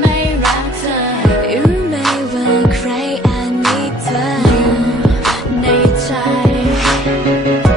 ไม่รักเธอรู้ไหมว่าใครอันนี้เธอในใจ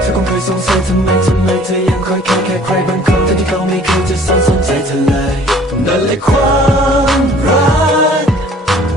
เธอคงเคยสงสัยทำไมทำไมเธอยังคอยแค่แค่ใครบางคนที่เขาไม่เคยจะสนสนใจเธอเลยนั่นแหละความรัก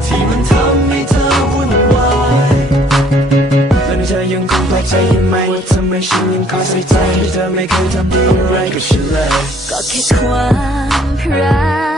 ที่มันทำให้เธอวุ่นวายและเธอยังคงแปลกใจยังไงว่ทำไมฉันยังคอยใส่ใจที่เธอไม่เคยทำอะไรกับฉันเลยก็แค่ความรัก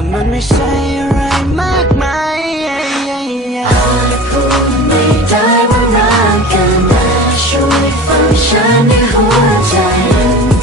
แล้วมันไม่ใช่อะไรมากมายอาจพูดไม่ได้ว่ารักกันแต่ช่วยฟังฉันในหัวใจ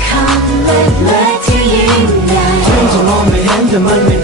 คำเล็กๆที่ยิ่งใหญ่ฉันจะมองไม่เห็นแต่มันไม่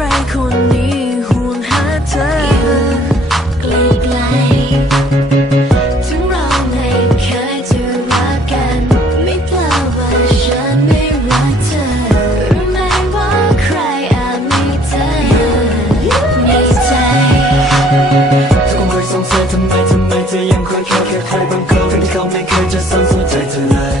เธอยังคอยแค่แค่ใครบางคนที่เขาไม่เคยจะซ้ำสนใจเธอเลย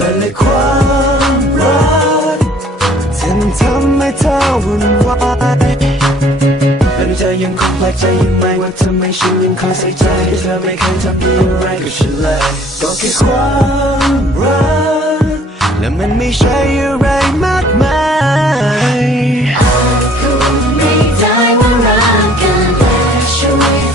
นั่นเลยความรักที่ทำให้เธอวุ่นวายแล้วเธอยังคงแปลกใจอยู่ไหมว่าทำไมฉันยังคอยใส่ใจที่เธอไม่เคยทำดีอะไรกับฉันเลยก็แค่ความรักและมันไม่ใช่อะไรมา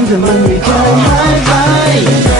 นแต่มันไม่เคยหายไป ใน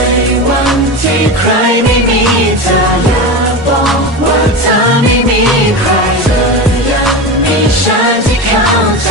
วันที่ใครไม่มีเธออย่าบอกว่าเธอไม่มีใครเธอยังมีฉันที่เข้าใจ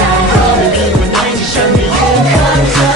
วันไหนที่ฉันไม่ยืนข้างเธอ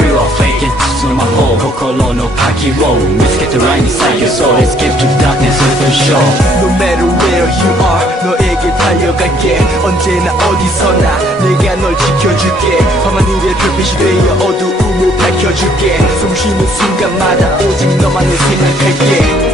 Real or fake it, so my whole Kokoro no paki roll Let's get the right inside your soul Let's give to darkness for sure No matter where you are 너 에게 달려갈게. 언제나 어디서나 내가 널 지켜줄게. 밤한 일의 별빛이 되어 어두움을 밝혀줄게. 숨쉬는 순간마다 오직 너만을 생각할게